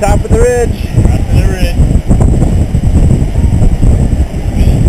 top of the ridge. Top of the ridge.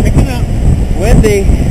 Picking up. Windy.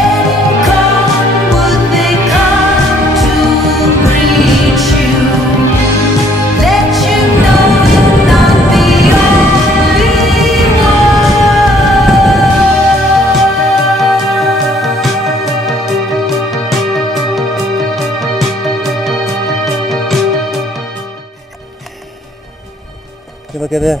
Look at this.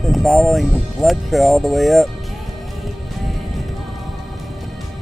Been following the blood trail all the way up.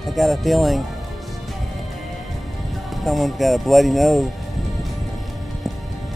I got a feeling someone's got a bloody nose.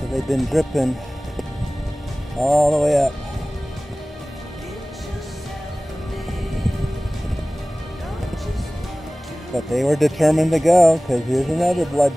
So they've been dripping all the way up. But they were determined to go because here's another blood.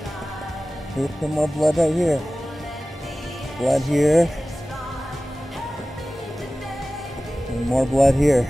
Here's some more blood right here. Blood here. And more blood here.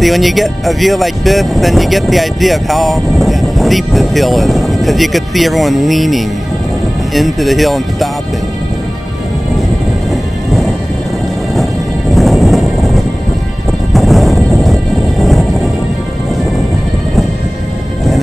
See, when you get a view like this, then you get the idea of how steep this hill is. Because you could see everyone leaning into the hill and stopping.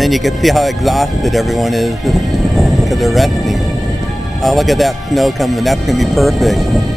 And you can see how exhausted everyone is just because they're resting. Oh, look at that snow coming. That's going to be perfect.